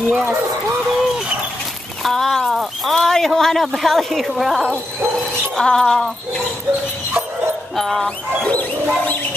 Yes. Ah, oh, oh, you want a belly roll. Oh. Ah. Oh. Ah.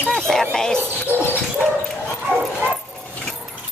That's their face.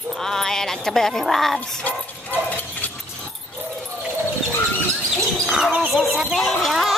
Oh, I like the belly rubs. Oh, this is a baby. Oh.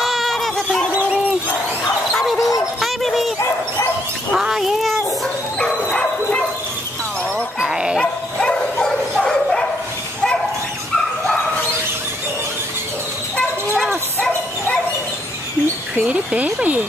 Yes. Pretty baby.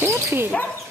Very pretty.